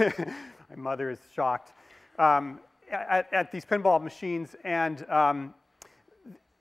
my mother is shocked. Um, at, at, these pinball machines, and um,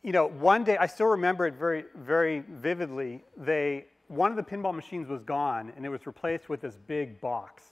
you know, one day I still remember it very, very vividly. They one of the pinball machines was gone, and it was replaced with this big box,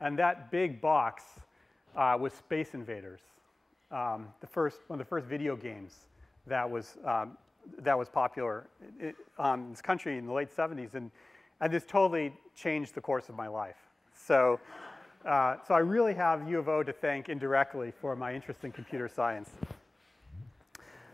and that big box uh, was Space Invaders, um, the first one of the first video games that was um, that was popular in um, this country in the late 70s, and and this totally changed the course of my life. So. Uh, so I really have U of O to thank indirectly for my interest in computer science.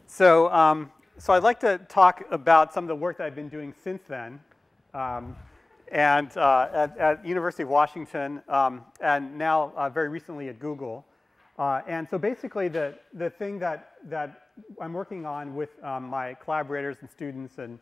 So, um, so I'd like to talk about some of the work that I've been doing since then. Um, and uh, at, at, University of Washington, um, and now uh, very recently at Google. Uh, and so basically the, the thing that, that I'm working on with um, my collaborators and students and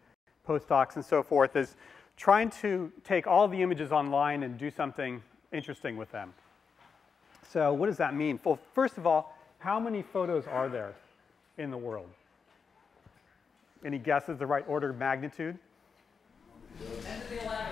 postdocs and so forth is trying to take all the images online and do something interesting with them. So what does that mean? Well, first of all, how many photos are there in the world? Any guesses the right order of magnitude? 10 to the 11.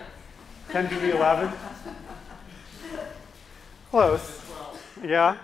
10 to the 11? Close. Yeah.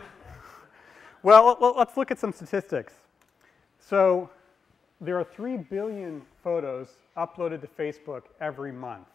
Well, let's look at some statistics. So there are 3 billion photos uploaded to Facebook every month,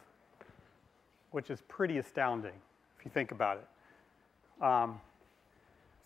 which is pretty astounding you think about it. Um,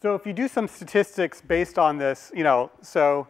so if you do some statistics based on this, you know, so,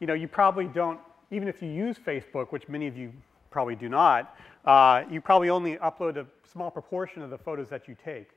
you know, you probably don't, even if you use Facebook, which many of you probably do not, uh, you probably only upload a small proportion of the photos that you take.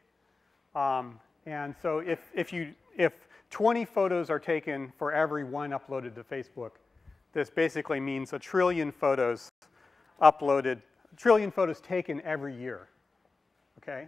Um, and so if, if, you, if 20 photos are taken for every one uploaded to Facebook, this basically means a trillion photos uploaded, a trillion photos taken every year, okay?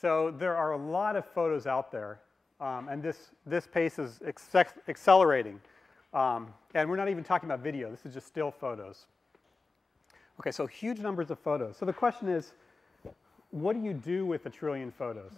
So there are a lot of photos out there, um, and this, this pace is accelerating. Um, and we're not even talking about video. This is just still photos. Okay, so huge numbers of photos. So the question is, what do you do with a trillion photos?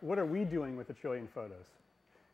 What are we doing with a trillion photos?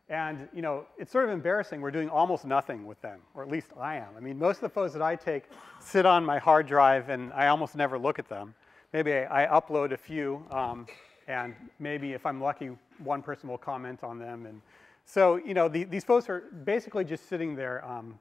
And, you know, it's sort of embarrassing. We're doing almost nothing with them, or at least I am. I mean, most of the photos that I take sit on my hard drive, and I almost never look at them. Maybe I, I upload a few, um, and maybe if I'm lucky, one person will comment on them. And so, you know, the, these photos are basically just sitting there, um,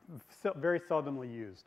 very seldomly used.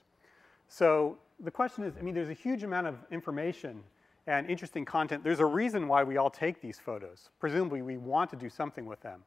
So the question is, I mean, there's a huge amount of information and interesting content. There's a reason why we all take these photos. Presumably, we want to do something with them.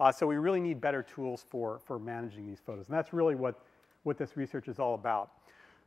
Uh, so we really need better tools for, for managing these photos. And that's really what, what this research is all about.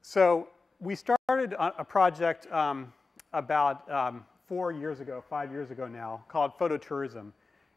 So we started a, project um, about um, four years ago, five years ago now, called phototourism.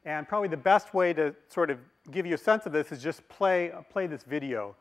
And probably the best way to sort of give you a sense of this is just play, play this video.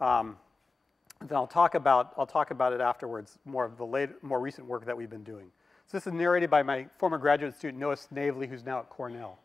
Um, then I'll talk about, I'll talk about it afterwards, more of the late, more recent work that we've been doing. So this is narrated by my former graduate student, Noah Snavely, who's now at Cornell.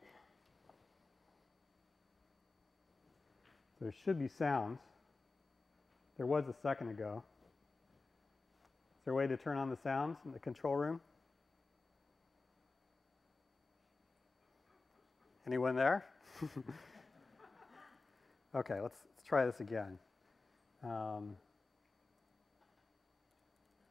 There should be sounds. There was a second ago. Is there a way to turn on the sounds in the control room? Anyone there? okay, let's, let's try this again. Um,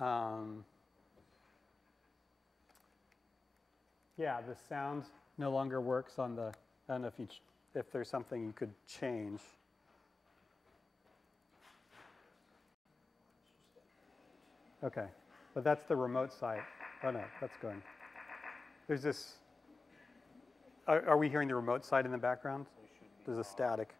um, yeah, the sound no longer works on the, I don't know if, you if there's something you could change. Okay, but that's the remote site. Oh no, that's good. There's this, are, are we hearing the remote side in the background? There's a static.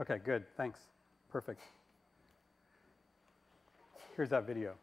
Okay, good, thanks. Perfect. Here's that video.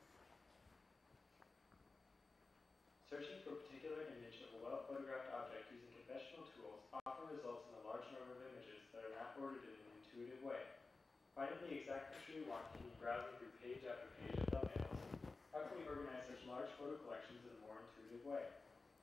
Searching for a particular image of a well-photographed object using conventional tools often results in a large number of images that are not ordered in an intuitive way. Finding the exact picture you want can mean browsing through page after page of thumbnails. How can we organize such large photo collections in a more intuitive way?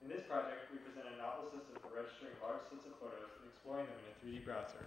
In this project, we present a novel system for registering large sets of photos and exploring them in a 3D browser.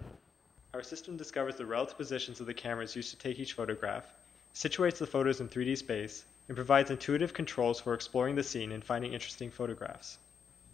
Our system discovers the relative positions of the cameras used to take each photograph, situates the photos in 3D space, and provides intuitive controls for exploring the scene and finding interesting photographs.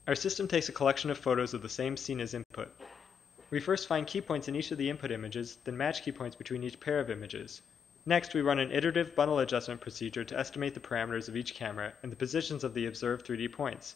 Our system takes a collection of photos of the same scene as input. We first find key points in each of the input images, then match key points between each pair of images. Next, we run an iterative bundle adjustment procedure to estimate the parameters of each camera and the positions of the observed 3D points.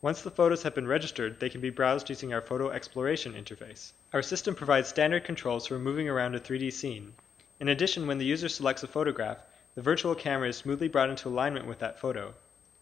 Once the photos have been registered, they can be browsed using our photo exploration interface. Our system provides standard controls for moving around a 3D scene. In addition, when the user selects a photograph, the virtual camera is smoothly brought into alignment with that photo.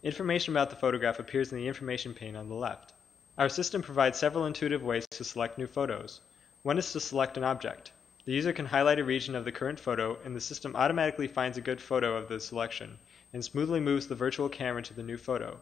Information about the photograph appears in the information pane on the left. Our system provides several intuitive ways to select new photos. One is to select an object. The user can highlight a region of the current photo, and the system automatically finds a good photo of the selection and smoothly moves the virtual camera to the new photo.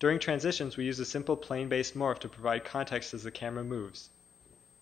During transitions, we use a simple plane-based morph to provide context as the camera moves.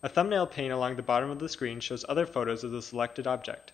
A thumbnail pane along the bottom of the screen shows other photos of the selected object.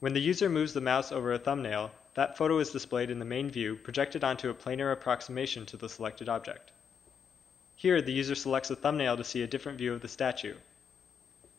When the user moves the mouse over a thumbnail, that photo is displayed in the main view, projected onto a planar approximation to the selected object. Here, the user selects a thumbnail to see a different view of the statue.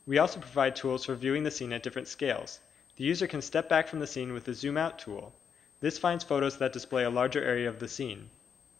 We also provide tools for viewing the scene at different scales. The user can step back from the scene with the Zoom Out tool. This finds photos that display a larger area of the scene.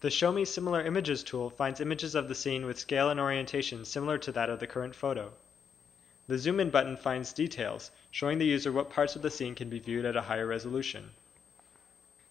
The Show Me Similar Images tool finds images of the scene with scale and orientation similar to that of the current photo. The Zoom In button finds details, showing the user what parts of the scene can be viewed at a higher resolution.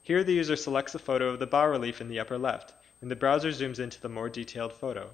Here the user selects a photo of the bas-relief in the upper left, and the browser zooms into the more detailed photo.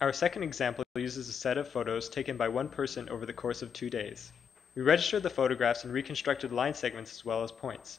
Our second example uses a set of photos taken by one person over the course of two days. We registered the photographs and reconstructed line segments as well as points.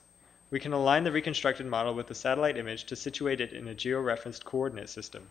We can align the reconstructed model with the satellite image to situate it in a georeferenced coordinate system.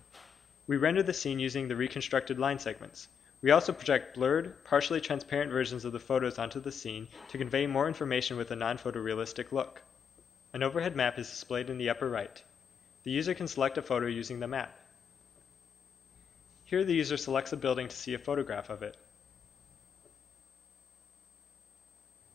We render the scene using the reconstructed line segments. We also project blurred, partially transparent versions of the photos onto the scene to convey more information with a non-photorealistic look. An overhead map is displayed in the upper right. The user can select a photo using the map. Here the user selects a building to see a photograph of it.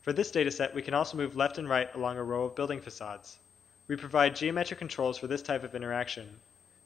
For this dataset, we can also move left and right along a row of building facades. We provide geometric controls for this type of interaction.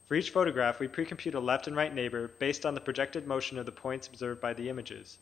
For each photograph, we pre-compute a left and right neighbor based on the projected motion of the points observed by the images.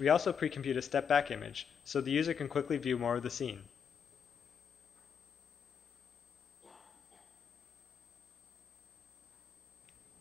We also pre-compute a step-back image, so the user can quickly view more of the scene.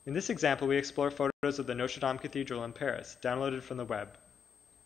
In this example, we explore photos of the Notre Dame Cathedral in Paris, downloaded from the web.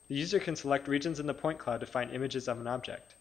The user can select regions in the point cloud to find images of an object.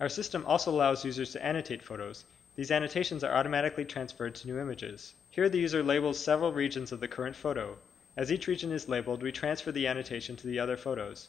Our system also allows users to annotate photos. These annotations are automatically transferred to new images. Here the user labels several regions of the current photo. As each region is labeled, we transfer the annotation to the other photos.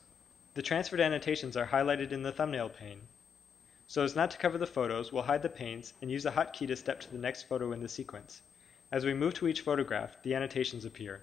The transferred annotations are highlighted in the thumbnail pane. So as not to cover the photos, we'll hide the panes and use a hotkey to step to the next photo in the sequence. As we move to each photograph, the annotations appear.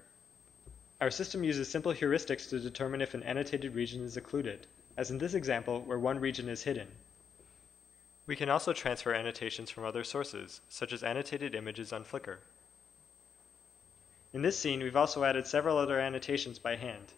Our system uses simple heuristics to determine if an annotated region is occluded, as in this example where one region is hidden. We can also transfer annotations from other sources, such as annotated images on Flickr. In this scene, we've also added several other annotations by hand.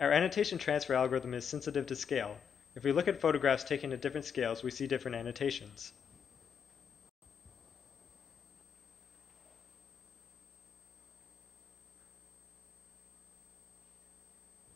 Our annotation transfer algorithm is sensitive to scale. If we look at photographs taken at different scales, we see different annotations.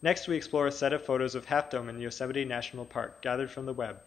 Next, we explore a set of photos of Half Dome in Yosemite National Park, gathered from the web.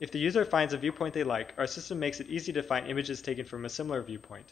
If the user finds a viewpoint they like, our system makes it easy to find images taken from a similar viewpoint.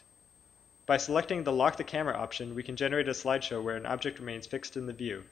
By selecting the Lock the Camera option, we can generate a slideshow where an object remains fixed in the view.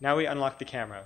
Now we unlock the camera.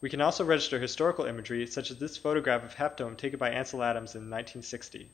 We can also register historical imagery, such as this photograph of Half taken by Ansel Adams in 1960.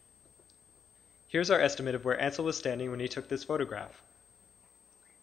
Here's our estimate of where Ansel was standing when he took this photograph.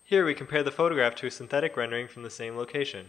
Here we compare the photograph to a synthetic rendering from the same location.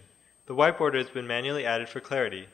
The white border has been manually added for clarity.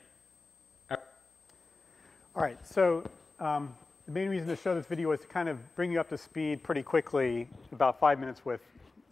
All right, so um, the main reason to show this video is to kind of bring you up to speed pretty quickly, about five minutes with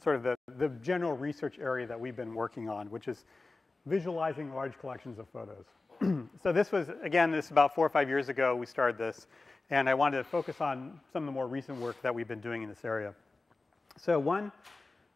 sort of the, the general research area that we've been working on, which is visualizing large collections of photos. so this was, again, this about four or five years ago we started this, and I wanted to focus on some of the more recent work that we've been doing in this area. So one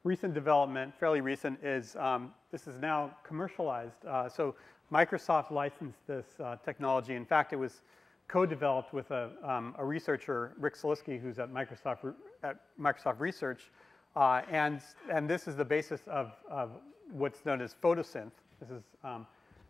recent development, fairly recent, is um, this is now commercialized. Uh, so Microsoft licensed this uh, technology. In fact, it was co-developed with a, um, a, researcher, Rick Szeliski, who's at Microsoft, at Microsoft Research, Uh, and, and this is the basis of, of what's known as photosynth. This is um,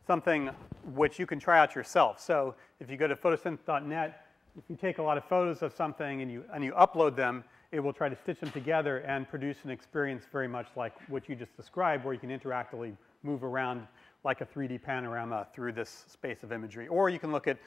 something which you can try out yourself. So if you go to photosynth.net, if you take a lot of photos of something and you, and you upload them, it will try to stitch them together and produce an experience very much like what you just described, where you can interactively move around like a 3D panorama through this space of imagery. Or you can look at,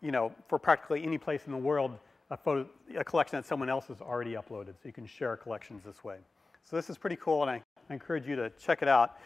you know, for practically any place in the world, a, photo, a collection that someone else has already uploaded. So you can share collections this way. So this is pretty cool, and I, I encourage you to check it out.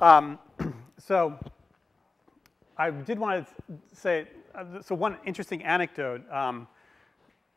Um, so I did want to say, uh, so one interesting anecdote. Um,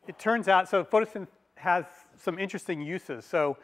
it turns out, so photosynth has some interesting uses. So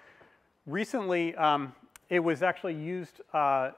recently, um, it was actually used uh,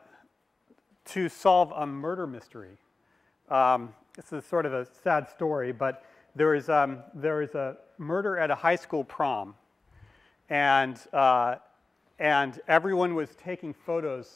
to solve a murder mystery. Um, this is sort of a sad story, but there is, um, there is a murder at a high school prom, and, uh, and everyone was taking photos.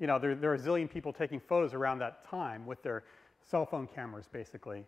You know, there, there are a zillion people taking photos around that time with their cell phone cameras, basically.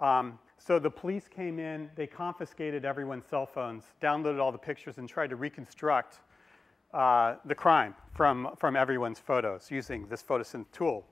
Um, so the police came in, they confiscated everyone's cell phones, downloaded all the pictures, and tried to reconstruct uh, the crime from, from everyone's photos using this photosynth tool.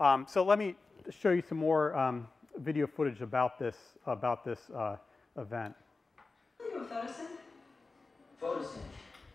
Um, so let me show you some more um, video footage about this, about this uh, event. You do photosynth? Photosynth,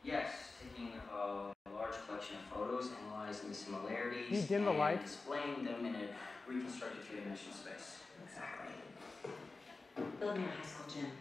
yes, taking a large collection of photos, analyzing the similarities, Can dim the and lights? displaying them in a reconstructed three-dimensional space. Exactly. Build me a high school gym.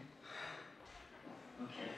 Okay.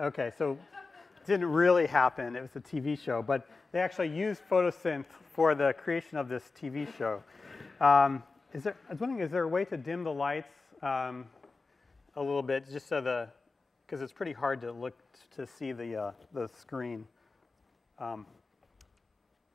Okay, so it didn't really happen. It was a TV show, but they actually used photosynth for the creation of this TV show. Um, is there, I was wondering, is there a way to dim the lights um, a little bit, just so the, because it's pretty hard to look to see the uh, the screen. Um,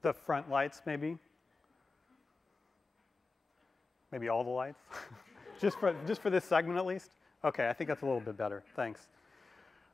the front lights, maybe. Maybe all the lights, just for just for this segment at least. Okay, I think that's a little bit better. Thanks.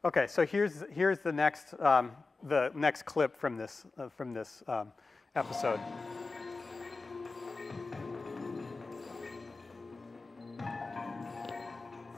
Okay, so here's here's the next um, the next clip from this uh, from this um, episode.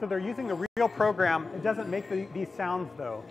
So they're using the real program. It doesn't make the, these sounds though.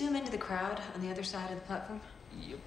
zoom into the crowd on the other side of the platform? Yep.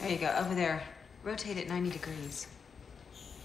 There you go, over there. Rotate it 90 degrees.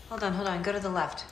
Hold on, hold on. Go to the left.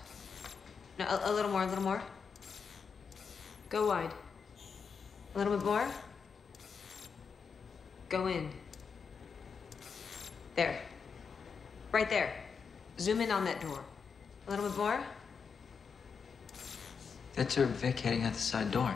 No, a, a little more, a little more. Go wide. A little bit more. Go in. There. Right there. Zoom in on that door. A little bit more. That's our Vic heading out the side door.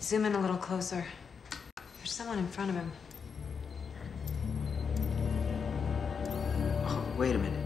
Zoom in a little closer. There's someone in front of him. Oh, wait a minute.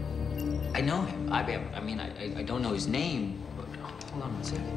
I know him. I, I- mean, I, I- I don't know his name, but hold on one second.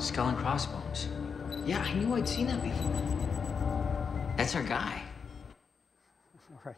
Skull and crossbones. Yeah, I knew I'd seen that before. That's our guy. Right.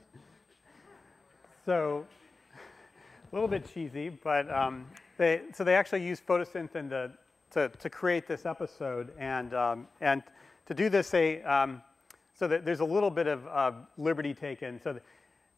So, a little bit cheesy, but um, they so they actually used photosynth the, to to create this episode, and um, and to do this, they um, so that there's a little bit of uh, liberty taken. So. The,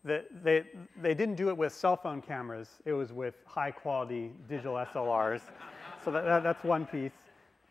the, they, they didn't do it with cell phone cameras. It was with high quality digital SLRs. So that, that, that's one piece.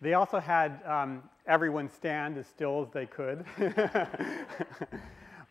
They also had um, everyone stand as still as they could.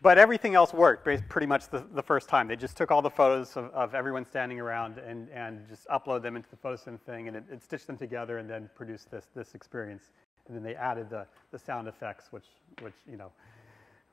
but everything else worked pretty much the, the first time. They just took all the photos of, of everyone standing around and, and just upload them into the photosynth thing, and it, it stitched them together and then produced this, this experience. And then they added the, the sound effects, which, which, you know,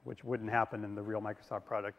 which wouldn't happen in the real Microsoft product.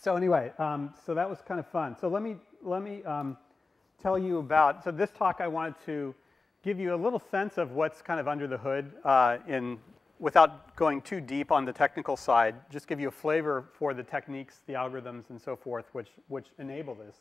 So anyway, um, so that was kind of fun. So let me, let me um, tell you about, so this talk I wanted to give you a little sense of what's kind of under the hood uh, in, without going too deep on the technical side, just give you a flavor for the techniques, the algorithms, and so forth, which, which enable this,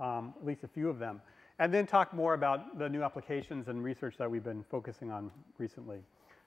um, at least a few of them. and then talk more about the new applications and research that we've been focusing on recently.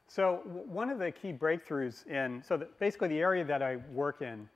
So one of the key breakthroughs in, so basically the area that I work in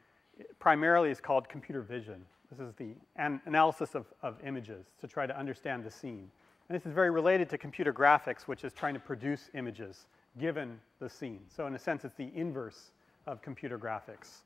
primarily is called computer vision. This is the an analysis of, of images to try to understand the scene. And this is very related to computer graphics, which is trying to produce images given the scene. So in a sense, it's the inverse of computer graphics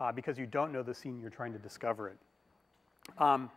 uh, because you don't know the scene, you're trying to discover it. Um,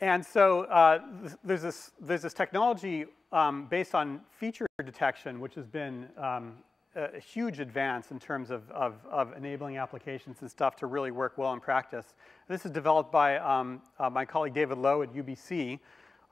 and so uh, there's, this, there's this technology um, based on feature detection, which has been um, a huge advance in terms of, of, of, enabling applications and stuff to really work well in practice. This is developed by um, uh, my colleague David Lowe at UBC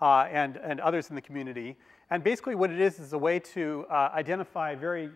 uh, and, and others in the community. And basically what it is is a way to uh, identify very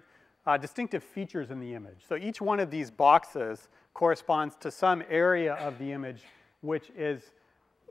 uh, distinctive features in the image. So each one of these boxes corresponds to some area of the image which is,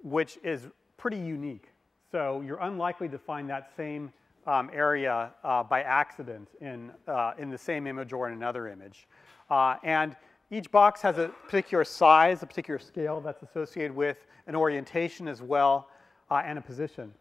which is pretty unique. So you're unlikely to find that same um, area uh, by accident in, uh, in the same image or in another image. Uh, and each box has a particular size, a particular scale that's associated with an orientation as well uh, and a position.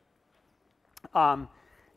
Um,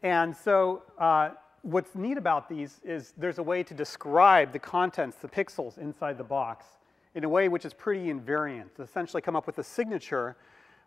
and so uh, what's neat about these is there's a way to describe the contents, the pixels inside the box in a way which is pretty invariant. To essentially come up with a signature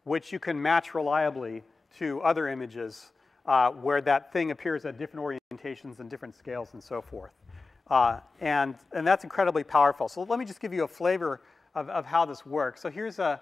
which you can match reliably to other images uh, where that thing appears at different orientations and different scales and so forth. Uh, and, and that's incredibly powerful. So let me just give you a flavor of, of how this works. So here's, a,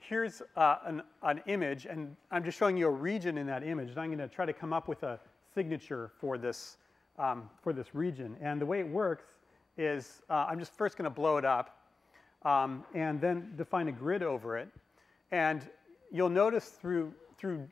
here's uh, an, an image, and I'm just showing you a region in that image. And I'm going to try to come up with a signature for this, um, for this region. And the way it works is uh, I'm just first going to blow it up um, and then define a grid over it. And you'll notice through, through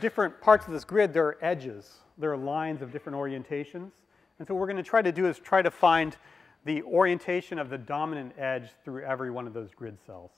different parts of this grid, there are edges. There are lines of different orientations. And so what we're going to try to do is try to find the orientation of the dominant edge through every one of those grid cells.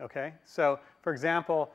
Okay? So, for example,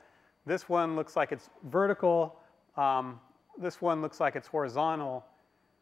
this one looks like it's vertical. Um, this one looks like it's horizontal.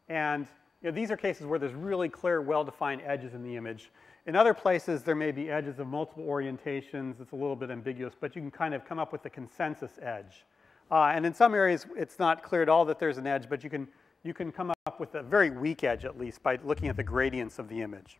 And you know, these are cases where there's really clear, well-defined edges in the image. In other places, there may be edges of multiple orientations. It's a little bit ambiguous, but you can kind of come up with a consensus edge. Uh, and in some areas, it's not clear at all that there's an edge, but you can, you can come up with a very weak edge, at least, by looking at the gradients of the image.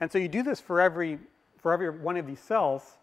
And so you do this for every, for every one of these cells.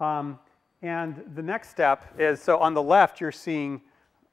Um, and the next step is, so on the left, you're seeing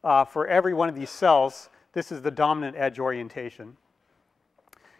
uh, for every one of these cells, this is the dominant edge orientation.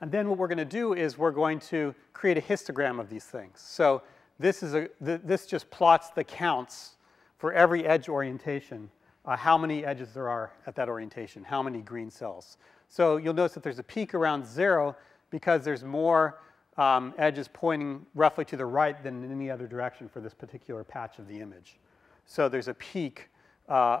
And then what we're going to do is we're going to create a histogram of these things. So this, is a, th this just plots the counts for every edge orientation uh, how many edges there are at that orientation, how many green cells. So you'll notice that there's a peak around zero because there's more um, edges pointing roughly to the right than in any other direction for this particular patch of the image. So there's a peak uh,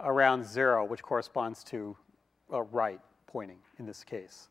around zero, which corresponds to a right pointing in this case.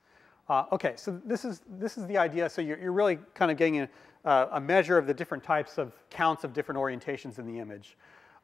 Uh, okay, so this is, this is the idea. So you're, you're really kind of getting a, uh, a measure of the different types of counts of different orientations in the image.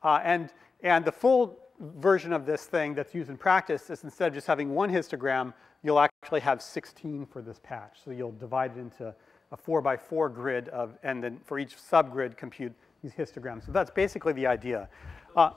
Uh, and, and the full version of this thing that's used in practice is instead of just having one histogram, you'll actually have 16 for this patch. So you'll divide it into a four by four grid of, and then for each subgrid compute these histograms. So that's basically the idea. Uh,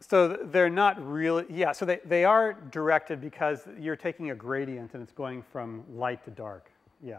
so they're not really, yeah, so they, they are directed because you're taking a gradient and it's going from light to dark. Yeah.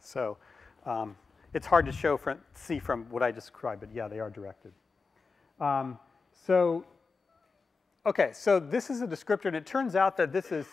So um, it's hard to show from, see from what I described, but yeah, they are directed. Um, so, okay, so this is a descriptor, and it turns out that this is,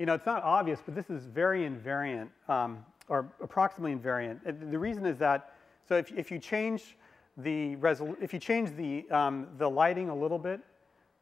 you know, it's not obvious, but this is very invariant, um, or approximately invariant. the reason is that, so if, if you change the resol if you change the, um, the lighting a little bit,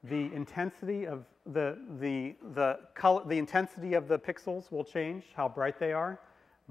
the intensity of the, the, the, color, the intensity of the pixels will change, how bright they are.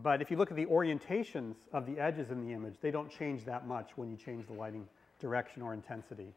But if you look at the orientations of the edges in the image, they don't change that much when you change the lighting direction or intensity.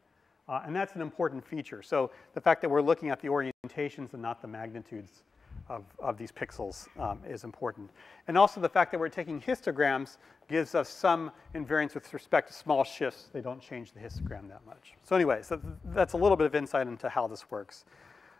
Uh, and that's an important feature. So the fact that we're looking at the orientations and not the magnitudes of, of these pixels um, is important. And also the fact that we're taking histograms gives us some invariance with respect to small shifts. They don't change the histogram that much. So anyway, so th that's a little bit of insight into how this works.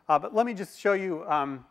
Uh, but let me just show you, um,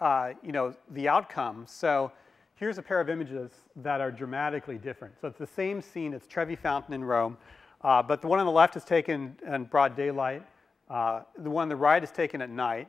uh, you know, the outcome. So here's a pair of images that are dramatically different. So it's the same scene, it's Trevi Fountain in Rome. Uh, but the one on the left is taken in broad daylight. Uh, the one on the right is taken at night.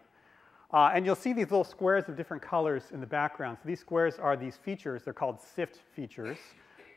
Uh, and you'll see these little squares of different colors in the background. So these squares are these features. They're called SIFT features,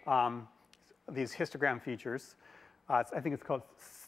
um, these histogram features. Uh, I think it's called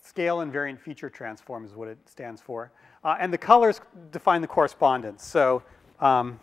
scale invariant feature transform is what it stands for. Uh, and the colors define the correspondence. So um,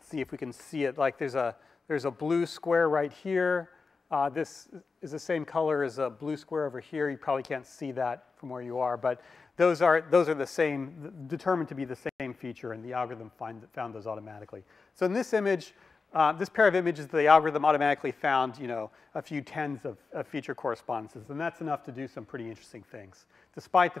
see if we can see it. Like there's a, there's a blue square right here. Uh, this is the same color as a blue square over here. You probably can't see that from where you are, but those are, those are the same, determined to be the same feature, and the algorithm find, found those automatically. So in this image, uh, this pair of images, the algorithm automatically found, you know, a few tens of, of, feature correspondences, and that's enough to do some pretty interesting things. Despite the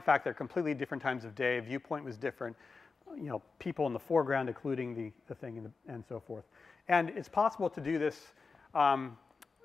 fact they're completely different times of day, viewpoint was different, you know, people in the foreground, including the, the thing, and, the, and so forth. And it's possible to do this um,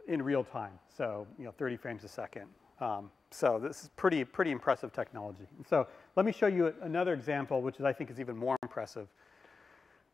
in real time, so, you know, 30 frames a second. Um, so this is pretty, pretty impressive technology. so let me show you another example, which is, I think is even more impressive.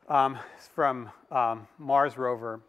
Um, from um, Mars rover.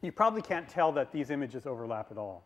You probably can't tell that these images overlap at all,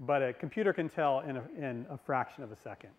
but a computer can tell in a, in a fraction of a second.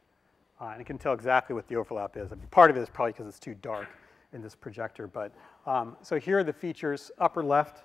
Uh, and it can tell exactly what the overlap is. I mean, part of it is probably because it's too dark in this projector. But um, so here are the features, upper left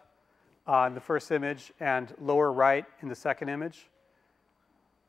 uh, in the first image and lower right in the second image.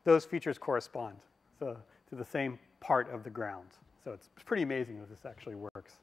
Those features correspond to the same part of the ground. So it's pretty amazing that this actually works.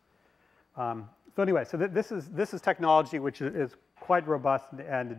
Um, so anyway, so th this, is, this is technology which is, is quite robust and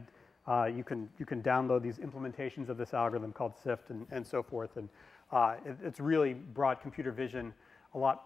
uh, you, can, you can download these implementations of this algorithm called SIFT and, and so forth. And uh, it, it's really brought computer vision a lot,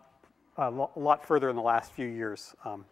lo a lot further in the last few years. Um,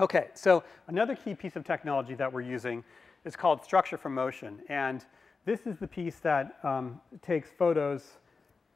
okay, so another key piece of technology that we're using is called structure from motion. And this is the piece that um, takes photos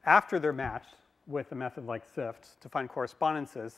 after they're matched with a method like SIFT to find correspondences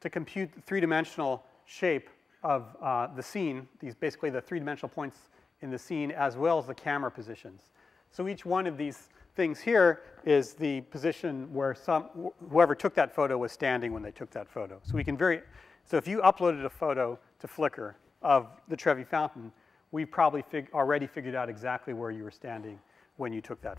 to compute the three-dimensional shape of uh, the scene, these basically the three-dimensional points in the scene as well as the camera positions. So each one of these things here is the position where some, whoever took that photo was standing when they took that photo. So we can very, so if you uploaded a photo to Flickr of the Trevi Fountain, we probably fig already figured out exactly where you were standing when you took that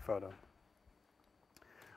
photo.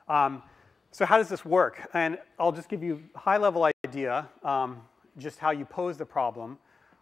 Um, so how does this work? And I'll just give you a high-level idea, um, just how you pose the problem.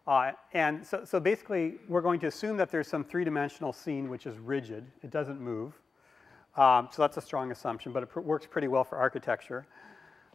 Uh, and so, so basically, we're going to assume that there's some three-dimensional scene which is rigid. It doesn't move. Um, so that's a strong assumption, but it pr works pretty well for architecture.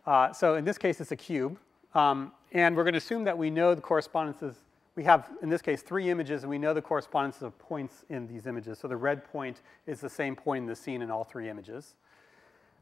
Uh, so in this case, it's a cube. Um, and we're going to assume that we know the correspondences. We have, in this case, three images, and we know the correspondences of points in these images. So the red point is the same point in the scene in all three images.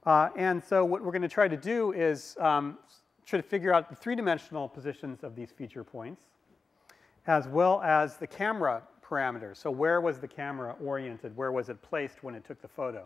Uh, and so what we're going to try to do is um, try to figure out the three-dimensional positions of these feature points, as well as the camera parameters. So where was the camera oriented? Where was it placed when it took the photo?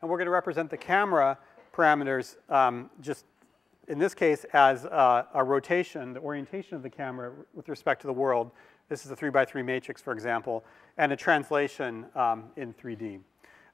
And we're going to represent the camera parameters um, just in this case as uh, a rotation, the orientation of the camera with respect to the world. This is a 3 by 3 matrix, for example, and a translation um, in 3D.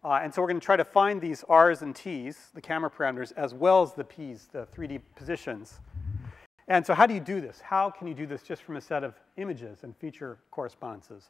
Uh, and so we're going to try to find these R's and T's, the camera parameters, as well as the P's, the 3D positions. And so how do you do this? How can you do this just from a set of images and feature correspondences?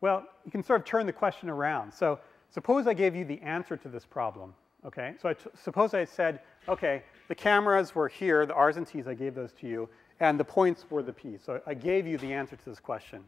Well, you can sort of turn the question around. So suppose I gave you the answer to this problem, okay? So I suppose I said, okay, the cameras were here, the R's and T's, I gave those to you, and the points were the P's. So I gave you the answer to this question.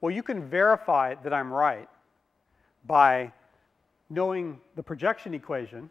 Well, you can verify that I'm right by knowing the projection equation,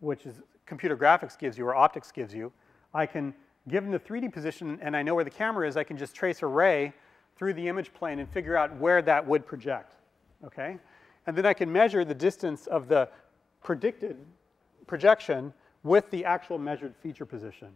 which is computer graphics gives you or optics gives you, I can, given the 3D position and I know where the camera is, I can just trace a ray through the image plane and figure out where that would project, okay? And then I can measure the distance of the predicted projection with the actual measured feature position.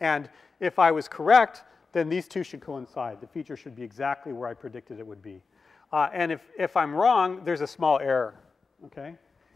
And if I was correct, then these two should coincide. The feature should be exactly where I predicted it would be. Uh, and if, if I'm wrong, there's a small error okay?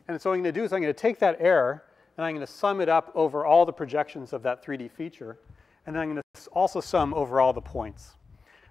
And so what I'm going to do is I'm going to take that error and I'm going to sum it up over all the projections of that 3D feature. And then I'm going to also sum over all the points.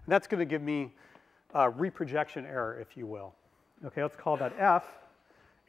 And that's going to give me a reprojection error, if you will. Okay, let's call that F.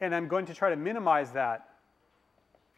And I'm going to try to minimize that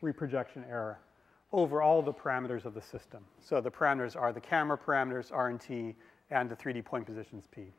reprojection error over all the parameters of the system. So the parameters are the camera parameters, R and T, and the 3D point positions, P.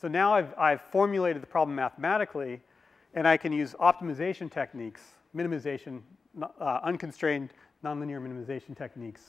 So now I've, I've formulated the problem mathematically, and I can use optimization techniques, minimization, uh, unconstrained nonlinear minimization techniques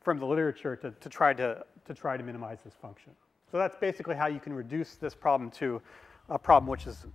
from the literature to, to, try to, to try to minimize this function. So that's basically how you can reduce this problem to a problem which, is,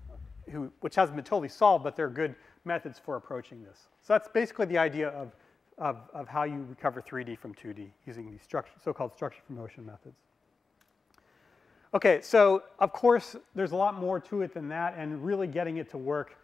who, which hasn't been totally solved, but there are good methods for approaching this. So that's basically the idea of, of, of how you recover 3D from 2D using these structure, so-called structure from motion methods. Okay, so of course, there's a lot more to it than that, and really getting it to work.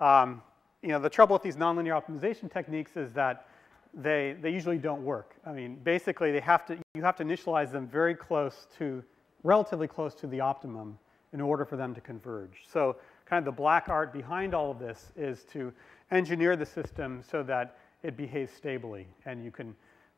Um, you know, the trouble with these nonlinear optimization techniques is that they, they usually don't work. I mean, basically, they have to, you have to initialize them very close to, relatively close to the optimum in order for them to converge. So kind of the black art behind all of this is to engineer the system so that it behaves stably and you can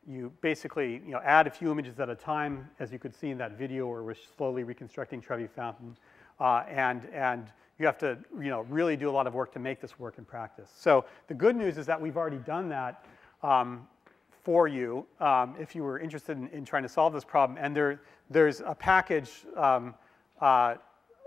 you basically you know, add a few images at a time, as you could see in that video where we're slowly reconstructing Trevi Fountain. Uh, and, and you have to you know, really do a lot of work to make this work in practice. So the good news is that we've already done that um, for you um, if you were interested in, in, trying to solve this problem. And there, there's a package um, uh,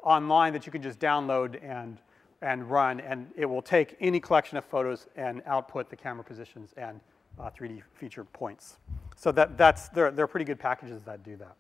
online that you can just download and, and run, and it will take any collection of photos and output the camera positions and uh, 3D feature points. So that, that's, there, there are pretty good packages that do that.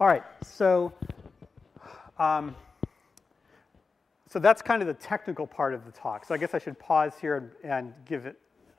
All right, so, um, so that's kind of the technical part of the talk. So I guess I should pause here and, and give it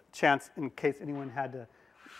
a chance in case anyone had, to,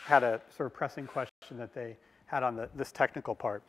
had a sort of pressing question that they had on the, this technical part.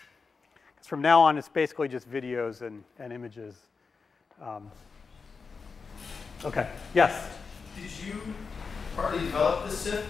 Because from now on, it's basically just videos and, and images. Um, okay, yes? Did you partly develop the SIFT?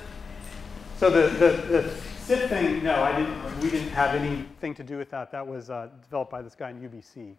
So the, the, the SIFT thing, no, I didn't, we didn't have anything to do with that. That was uh, developed by this guy in UBC.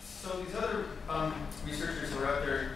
So these other um, researchers who are out there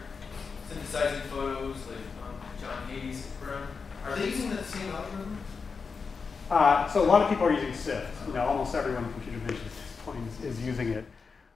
synthesizing photos, like um, John Hades Brown, are they using the same algorithm? Uh, so a lot of people are using SIFT. You know, almost everyone in computer vision is, is using it.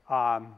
Um,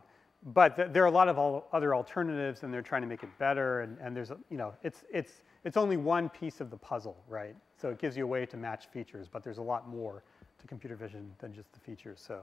but th there are a lot of all other alternatives, and they're trying to make it better. And, and there's, a, you know, it's, it's, it's only one piece of the puzzle, right? So it gives you a way to match features, but there's a lot more to computer vision than just the features. So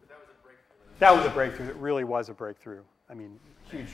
but that was a breakthrough. That was a breakthrough. It really was a breakthrough. I mean, huge,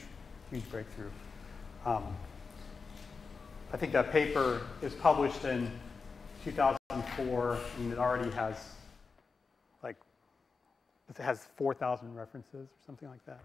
huge breakthrough. Um, I think that paper is published in 2004, and it already has like it has 4,000 references or something like that.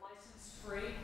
license free?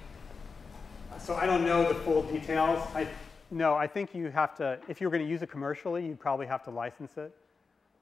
So I don't know the full details. I, no, I think you have to, if you're going to use it commercially, you probably have to license it.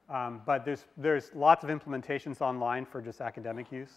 Um, but there's, there's lots of implementations online for just academic use.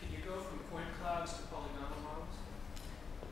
Can you go from point clouds to polygonal models?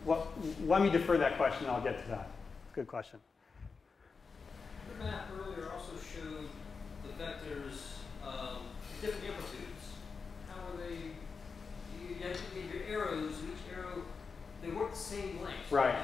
Well, let me defer that question. I'll get to that. Good question. The map earlier also showed the vectors um, different amplitudes. How are they? You, have your arrows. Each arrow they work the same length. Right.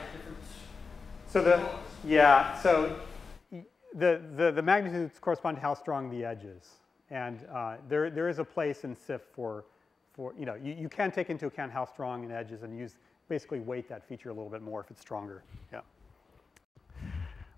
So the yeah. So the, the the magnitudes correspond to how strong the edge is, and uh, there there is a place in SIFT for for you know you, you can take into account how strong an edge is and use basically weight that feature a little bit more if it's stronger. Yeah.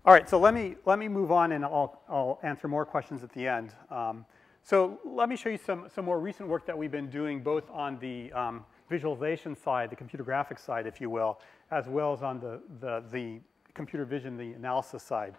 All right, so let me, let me move on and I'll, I'll answer more questions at the end. Um, so let me show you some, some more recent work that we've been doing both on the um, visualization side, the computer graphics side, if you will, as well as on the, the, the computer vision, the analysis side.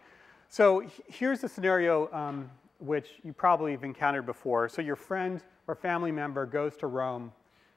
So here's a scenario um, which you probably have encountered before. So your friend or family member goes to Rome.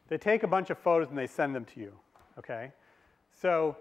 They take a bunch of photos and they send them to you, okay? So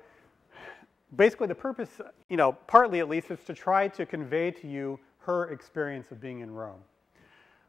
basically the purpose, you know, partly at least, is to try to convey to you her experience of being in Rome.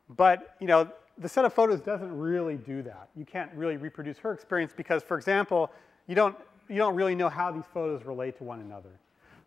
But, you know, the set of photos doesn't really do that. You can't really reproduce her experience because, for example, you don't, you don't really know how these photos relate to one another.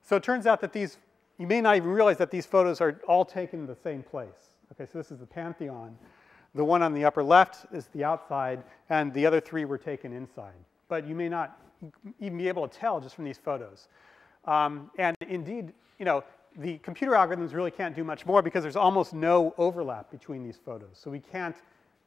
So it turns out that these, you may not even realize that these photos are all taken in the same place. Okay, so this is the Pantheon. The one on the upper left is the outside, and the other three were taken inside. But you may not even be able to tell just from these photos. Um, and indeed, you know, the computer algorithms really can't do much more because there's almost no overlap between these photos. So we can't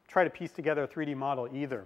try to piece together a 3D model either.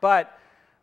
But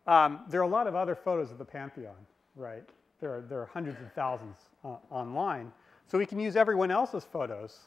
um, there are a lot of other photos of the Pantheon, right? There are, there are hundreds of thousands uh, online. So we can use everyone else's photos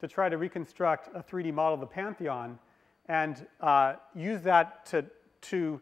to try to reconstruct a 3D model of the Pantheon and uh, use that to, to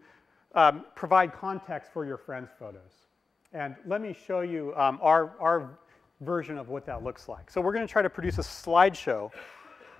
um, provide context for your friends' photos. And let me show you um, our, our version of what that looks like. So we're going to try to produce a slideshow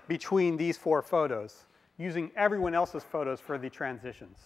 between these four photos using everyone else's photos for the transitions.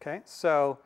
Okay, so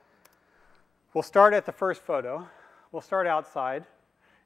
we'll start at the first photo. We'll start outside.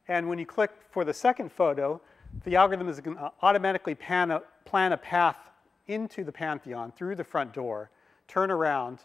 And when you click for the second photo, the algorithm is going to automatically a, plan a path into the Pantheon through the front door, turn around,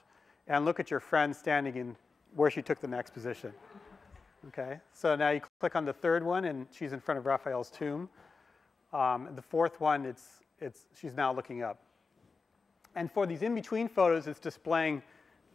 and look at your friend standing in where she took the next position. Okay, so now you click on the third one, and she's in front of Raphael's tomb. Um, the fourth one, it's, it's, she's now looking up. And for these in-between photos, it's displaying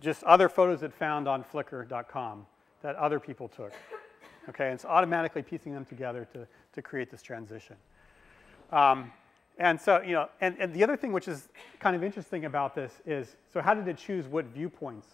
just other photos it found on Flickr.com that other people took. Okay, and it's automatically piecing them together to, to create this transition. Um, and so, you know, and, and the other thing which is kind of interesting about this is, so how did it choose what viewpoints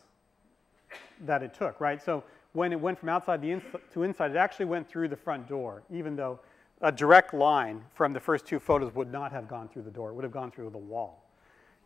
that it took, right? So when it went from outside the ins to inside, it actually went through the front door, even though a direct line from the first two photos would not have gone through the door. It would have gone through the wall.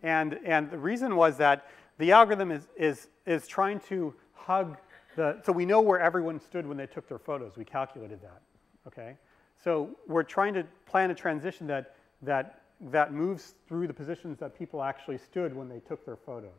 And, and the reason was that the algorithm is, is, is trying to hug the, so we know where everyone stood when they took their photos. We calculated that, okay? So we're trying to plan a transition that that, that moves through the positions that people actually stood when they took their photos.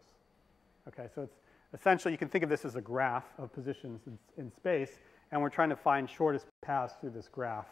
Okay, so it's essentially, you can think of this as a graph of positions in, in space, and we're trying to find shortest paths through this graph.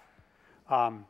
Um,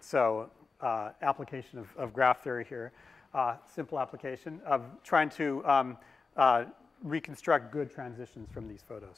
so uh, application of, of, graph theory here, uh, simple application of trying to um, uh, reconstruct good transitions from these photos.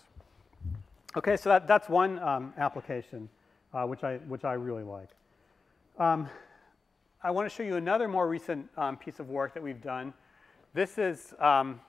Okay, so that, that's one um, application uh, which, I, which I really like. I want to show you another more recent um, piece of work that we've done. This is um,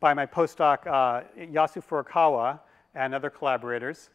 by my postdoc uh, Yasu Furukawa and other collaborators.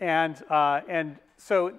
And, uh, and so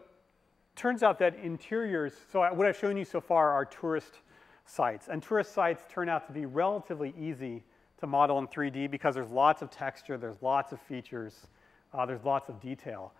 turns out that interiors, so what I've shown you so far are tourist sites. And tourist sites turn out to be relatively easy to model in 3D because there's lots of texture, there's lots of features, uh, there's lots of detail.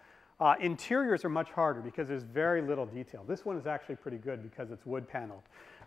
Uh, interiors are much harder because there's very little detail. This one is actually pretty good because it's wood paneled.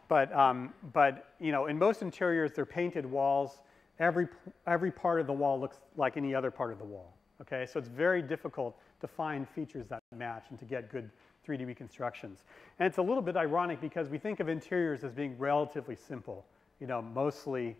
But, um, but you know, in most interiors, they're painted walls. Every, every part of the wall looks like any other part of the wall. Okay, so it's very difficult to find features that match and to get good 3D reconstructions. And it's a little bit ironic because we think of interiors as being relatively simple. You know, mostly,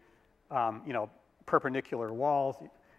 um, you know, perpendicular walls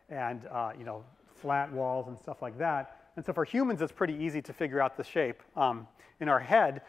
and, uh, you know, flat walls and stuff like that. And so for humans, it's pretty easy to figure out the shape um, in our head,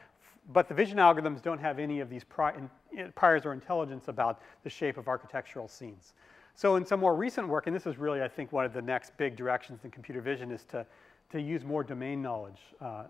but the vision algorithms don't have any of these pri priors or intelligence about the shape of architectural scenes. So in some more recent work, and this is really, I think, one of the next big directions in computer vision is to, to use more domain knowledge uh,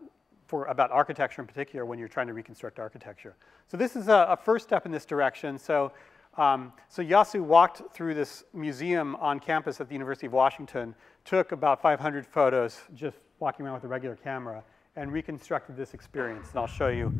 for, about architecture in particular when you're trying to reconstruct architecture. So this is a, a first step in this direction. So, um, so Yasu walked through this museum on campus at the University of Washington took about 500 photos just walking around with a regular camera and reconstructed this experience. And I'll show you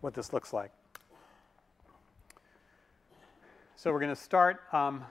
what this looks like. So we're going to start um,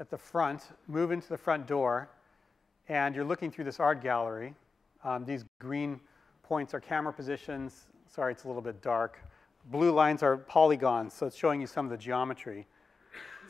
at the front, move into the front door, and you're looking through this art gallery. Um, these green points are camera positions. Sorry, it's a little bit dark. Blue lines are polygons, so it's showing you some of the geometry.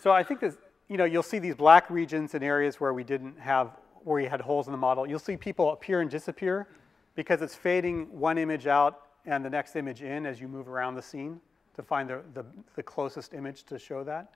So I think this, you know, you'll see these black regions in areas where we didn't have, where we had holes in the model. You'll see people appear and disappear because it's fading one image out and the next image in as you move around the scene to find the, the, the closest image to show that.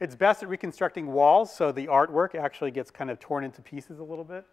It's best at reconstructing walls, so the artwork actually gets kind of torn into pieces a little bit.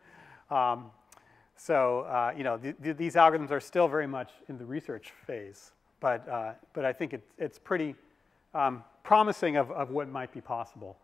Um, so, uh, you know, th th these algorithms are still very much in the research phase, but, uh, but I think it, it's pretty um, promising of, of what might be possible.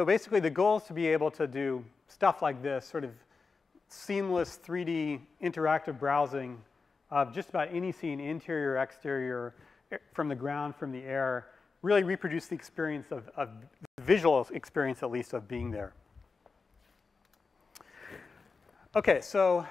So basically the goal is to be able to do stuff like this, sort of seamless 3D interactive browsing of just about any scene, interior, exterior, from the ground, from the air, really reproduce the experience of, of visual experience at least of being there. Okay, so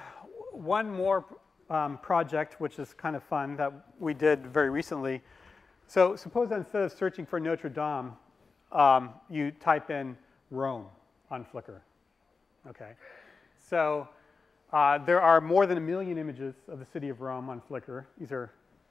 one more um, project, which is kind of fun, that we did very recently. So suppose instead of searching for Notre Dame, um, you type in Rome on Flickr. Okay, so uh, there are more than a million images of the city of Rome on Flickr. These are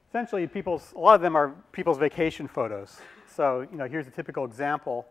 essentially people's, a lot of them are people's vacation photos. So, you know, here's a typical example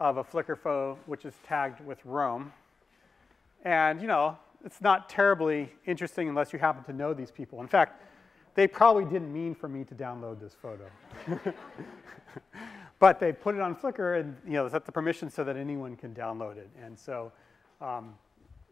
of a Flickr photo which is tagged with Rome. And, you know, it's not terribly interesting unless you happen to know these people. In fact, they probably didn't mean for me to download this photo. but they put it on Flickr and, you know, set the permission so that anyone can download it. And so, um,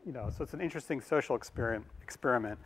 you know, so it's an interesting social experiment. experiment.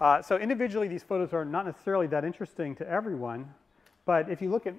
Uh, so individually, these photos are not necessarily that interesting to everyone, but if you look at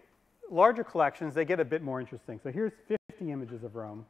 larger collections, they get a bit more interesting. So here's 50 images of Rome.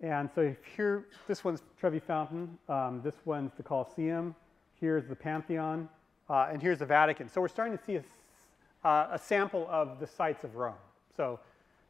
And so here, this one's Trevi Fountain. Um, this one's the Colosseum. Here's the Pantheon. Uh, and here's the Vatican. So we're starting to see a, uh, a sample of the sites of Rome. So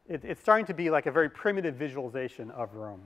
it, it's starting to be like a very primitive visualization of Rome.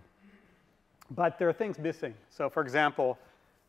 But there are things missing. So for example,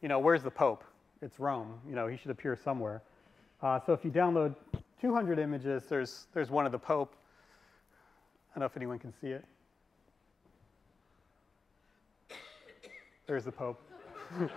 you know, where's the Pope? It's Rome. You know, he should appear somewhere. Uh, so if you download 200 images, there's, there's one of the Pope. I don't know if anyone can see it. There's the Pope.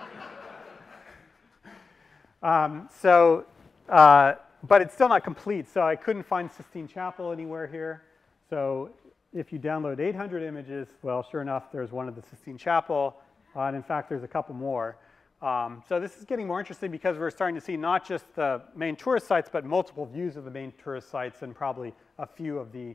um, so, uh, but it's still not complete. So I couldn't find Sistine Chapel anywhere here. So if you download 800 images, well, sure enough, there's one of the Sistine Chapel. Uh, and in fact, there's a couple more. Um, so this is getting more interesting because we're starting to see not just the main tourist sites, but multiple views of the main tourist sites and probably a few of the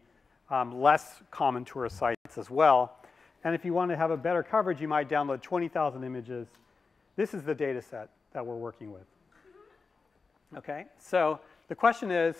um, less common tourist sites as well. And if you want to have a better coverage, you might download 20,000 images. This is the data set that we're working with. Okay, so the question is,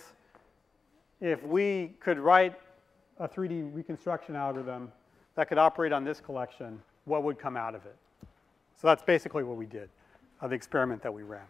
if we could write a 3D reconstruction algorithm that could operate on this collection, what would come out of it? So that's basically what we did, uh, the experiment that we ran.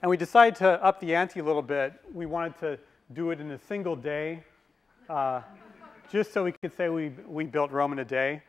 And we decided to up the ante a little bit. We wanted to do it in a single day, uh, just so we could say we, we built Rome in a day.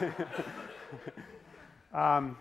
um,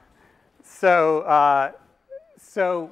so, uh, so,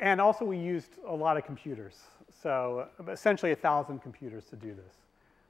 and also we used a lot of computers. So essentially a thousand computers to do this.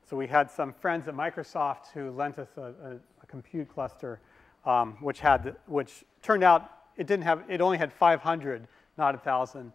So we had some friends at Microsoft who lent us a, a, a compute cluster, um, which had, which turned out it didn't have, it only had 500, not 1,000.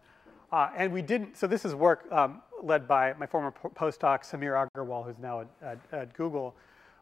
Uh, and we didn't, so this is work um, led by my former postdoc, Sameer Agarwal, who's now at, at, at Google.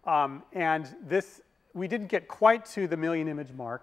Um, and this, we didn't get quite to the million image mark,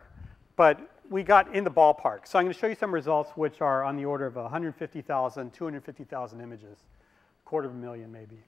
but we got in the ballpark. So I'm going to show you some results which are on the order of 150,000, 250,000 images, quarter of a million maybe.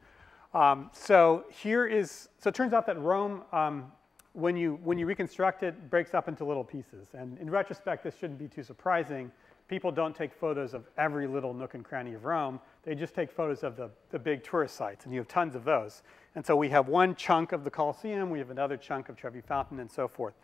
Um, so here is, so it turns out that Rome, um, when, you, when you reconstruct it, breaks up into little pieces. And in retrospect, this shouldn't be too surprising. People don't take photos of every little nook and cranny of Rome. They just take photos of the, the big tourist sites, and you have tons of those. And so we have one chunk of the Colosseum, we have another chunk of Trevi Fountain, and so forth.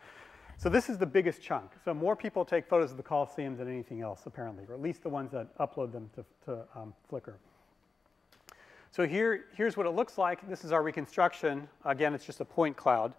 So this is the biggest chunk. So more people take photos of the Colosseum than anything else, apparently, or at least the ones that upload them to, to um, Flickr. So here, here's what it looks like. This is our reconstruction. Again, it's just a point cloud.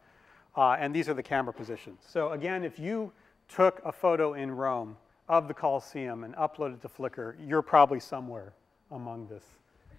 Uh, and these are the camera positions. So again, if you took a photo in Rome of the Colosseum and uploaded to Flickr, you're probably somewhere among this,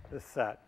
this set.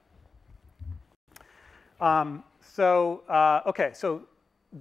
Um, so, uh, okay, so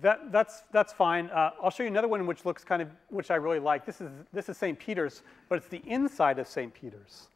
that, that's, that's fine. Uh, I'll show you another one which looks kind of, which I really like. This is, this is St. Peter's, but it's the inside of St. Peter's.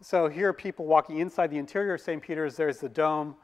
So here are people walking inside the interior of St. Peter's. There's the dome.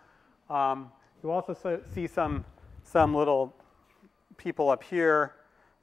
Um, you also see some, some little people up here.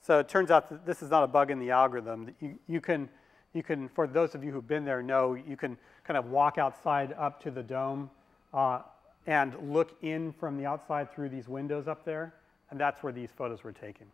So it turns out that this is not a bug in the algorithm. You, you, can, you can, for those of you who've been there, know you can kind of walk outside up to the dome uh, and look in from the outside through these windows up there. And that's where these photos were taken.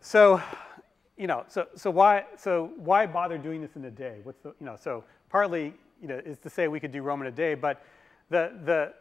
So you know, so, so, why, so why bother doing this in a day? What's the, you know, so partly, you know, is to say we could do Rome in a day, but the, the,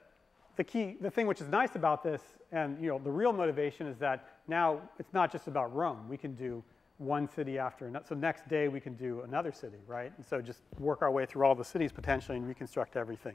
the key, the thing which is nice about this, and, you know, the real motivation is that now it's not just about Rome. We can do one city after another. So next day we can do another city, right? And so just work our way through all the cities potentially and reconstruct everything.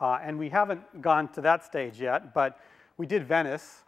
Uh, and we haven't gone to that stage yet, but we did Venice,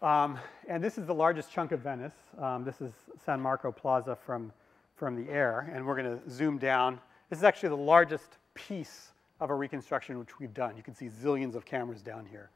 um, and this is the largest chunk of Venice. Um, this is San Marco Plaza from, from the air, and we're going to zoom down. This is actually the largest piece of a reconstruction which we've done. You can see zillions of cameras down here.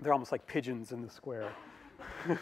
They're almost like pigeons in the square.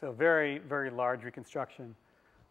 so very, very large reconstruction.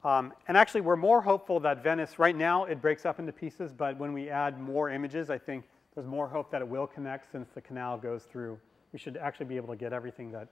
Um, and actually, we're more hopeful that Venice, right now it breaks up into pieces, but when we add more images, I think there's more hope that it will connect since the canal goes through. We should actually be able to get everything that,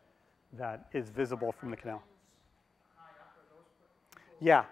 that is visible from the canal. Yeah.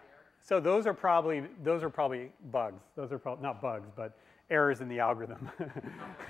So those are probably those are probably bugs. Those are probably not bugs, but errors in the algorithm.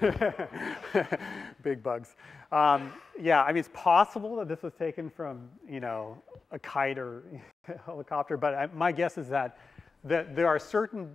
Big bugs. Um, yeah, I mean it's possible that this was taken from you know a kite or helicopter, but I, my guess is that that there are certain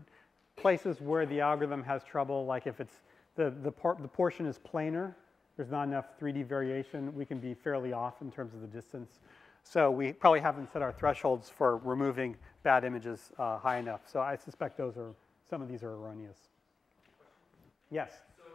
places where the algorithm has trouble, like if it's the the part the portion is planar, there's not enough 3D variation, we can be fairly off in terms of the distance. So we probably haven't set our thresholds for removing bad images uh, high enough. So I suspect those are, some of these are erroneous. Yes? So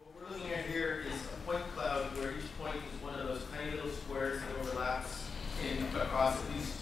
what we're looking at here is a point cloud where each point is one of those tiny little squares that overlaps in across at least.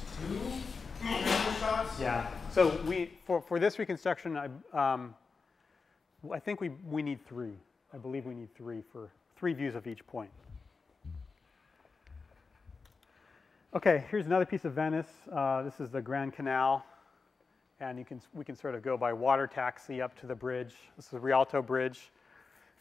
Yeah. So we, for, for this reconstruction, I, um, I think we, we need three. I believe we need three for three views of each point. Okay, here's another piece of Venice. Uh, this is the Grand Canal. And you can, we can sort of go by water taxi up to the bridge. This is the Rialto Bridge.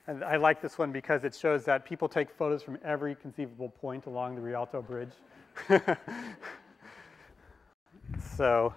And I like this one because it shows that people take photos from every conceivable point along the Rialto Bridge. so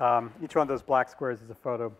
um, each one of those black squares is a photo.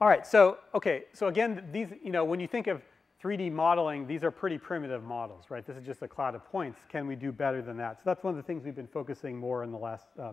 All right, so, okay, so again, these, you know, when you think of 3D modeling, these are pretty primitive models, right? This is just a cloud of points. Can we do better than that? So that's one of the things we've been focusing more in the last uh,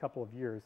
couple of years.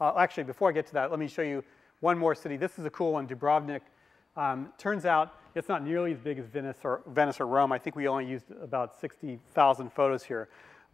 Uh, actually, before I get to that, let me show you one more city. This is a cool one, Dubrovnik. Um, turns out it's not nearly as big as Venice or, Venice or Rome. I think we only used about 60,000 photos here.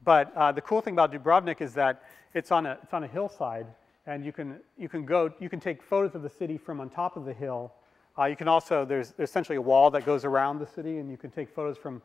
But uh, the cool thing about Dubrovnik is that it's on a, it's on a hillside, and you can, you can go, you can take photos of the city from on top of the hill uh, you can also, there's, essentially a wall that goes around the city, and you can take photos from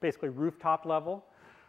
basically rooftop level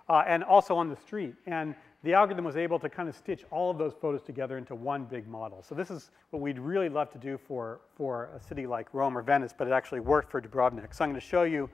uh, and also on the street. And the algorithm was able to kind of stitch all of those photos together into one big model. So this is what we'd really love to do for, for a city like Rome or Venice, but it actually worked for Dubrovnik. So I'm going to show you,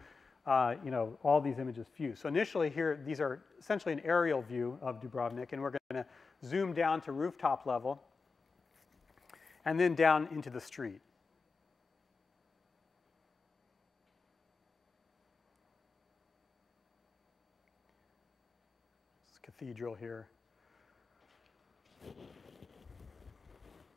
uh, you know, all these images fuse. So initially here, these are essentially an aerial view of Dubrovnik, and we're going to zoom down to rooftop level and then down into the street. This cathedral here.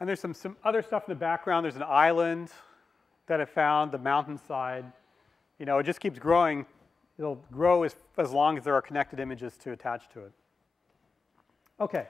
And there's some, some other stuff in the background. There's an island that I found, the mountainside. You know, it just keeps growing. It'll grow as, as long as there are connected images to attach to it. Okay,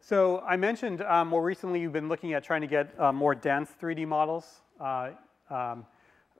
so I mentioned um, more recently you've been looking at trying to get uh, more dense 3D models, uh, um,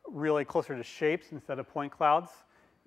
really closer to shapes instead of point clouds.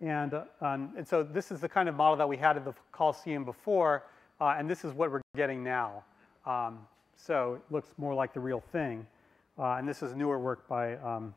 And, uh, um, and so this is the kind of model that we had at the Colosseum before, uh, and this is what we're getting now. So it looks more like the real thing. Uh, and this is newer work by, um,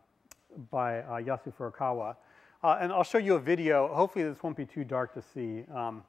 by uh, Yasu Furukawa. and I'll show you a video. Hopefully this won't be too dark to see. Um,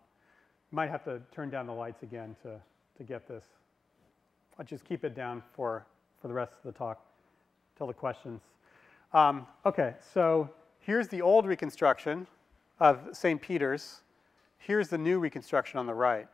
might have to turn down the lights again to, to get this. I'll just keep it down for, for the rest of the talk till the questions. Um, okay, so here's the old reconstruction of St. Peter's. Here's the new reconstruction on the right.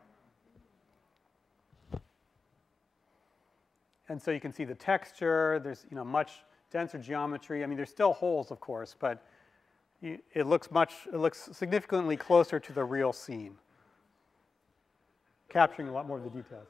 And so you can see the texture. There's you know, much denser geometry. I mean, there's still holes, of course, but it looks much, it looks significantly closer to the real scene capturing a lot more of the details.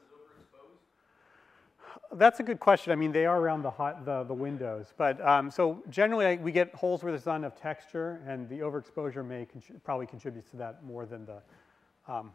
That's a good question. I mean, they are around the, hot, the, the windows. But um, so generally, we get holes where there's not enough texture, and the overexposure may probably contributes to that more than the, um,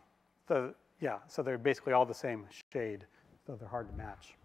the, yeah, so they're basically all the same shade, so they're hard to match.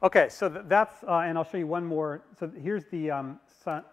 Okay, so th that's, uh, and I'll show you one more. So here's the um,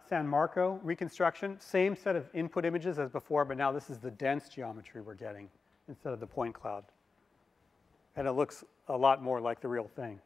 San Marco reconstruction. Same set of input images as before, but now this is the dense geometry we're getting instead of the point cloud. And it looks a lot more like the real thing.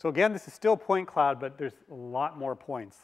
So again, this is still point cloud, but there's a lot more points.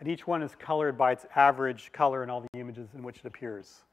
And each one is colored by its average color in all the images in which it appears.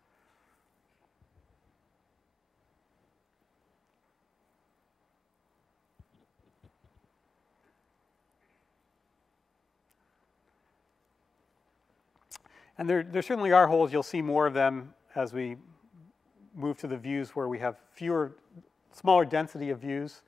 And there, there certainly are holes. You'll see more of them as we move to the views where we have fewer, smaller density of views.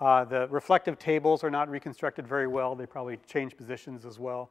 Uh, the reflective tables are not reconstructed very well. They probably change positions as well.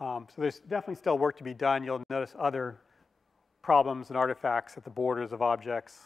Um, so there's definitely still work to be done. You'll notice other problems and artifacts at the borders of objects.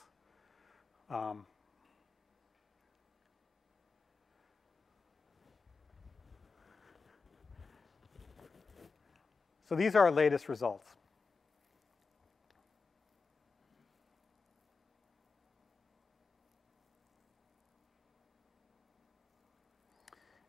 Um, so these are our latest results.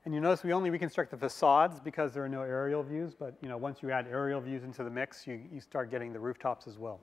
And you notice we only reconstruct the facades because there are no aerial views, but you know, once you add aerial views into the mix, you, you start getting the rooftops as well.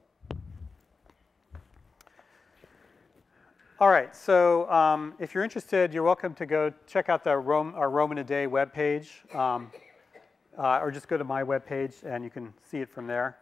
All right, so um, if you're interested, you're welcome to go check out the Rome, our Rome in a Day webpage, um, uh, or just go to my webpage and you can see it from there.